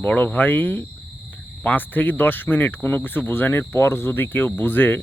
বড় ভাই, পাঁচ থেকে দশ মিনিট কোনো কিছু বোঝানোর পর যদি কেউ বুঝে,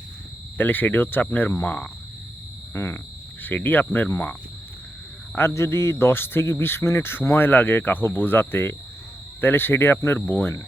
তাহলে সেটি হচ্ছে আপনার মা। হুম, সেটি আপনার মা। আর যদি দশ থেকে বিশ মিনিট সময় লাগে কাহো বোঝাতে, তাহলে সেটি আপনার বোন।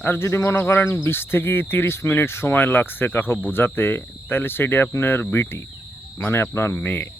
আর যদি মনে করেন বিশ থেকে তিরিশ মিনিট সময় লাগছে কাহো বোঝাতে, তাহলে সেটি আপনার বিটি মানে আপনার মেয়ে।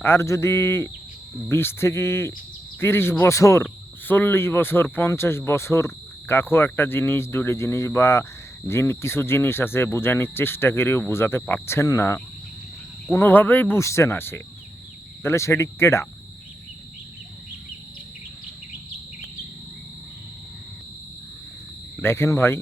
আর যদি বিশ থেকে তিরিশ বছর, চল্লিশ বছর, পঞ্চাশ বছর কাকো একটা জিনিস দুটি জিনিস বা কিছু জিনিস আছে বোঝানোর চেষ্টা করেও বোঝাতে পাচ্ছেন না। কোনোভাবেই বুঝছে না সে। তাহলে সেটি কেডা? দেখেন ভাই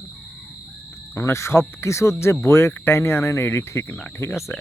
মানে সব কিছুর যে বইয়ে টাইনে আনেন এটি ঠিক না, ঠিক আছে?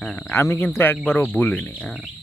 হ্যাঁ আমি কিন্তু একবারও বলিনি হ্যাঁ।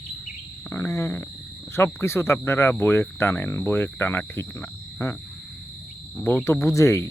মানে সব কিছু তো আপনারা বইয়েক টানেন বইয়েক টানা ঠিক না হ্যাঁ? বউ তো বুঝেই,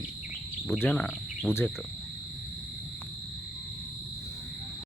বুঝে না? বুঝে তো।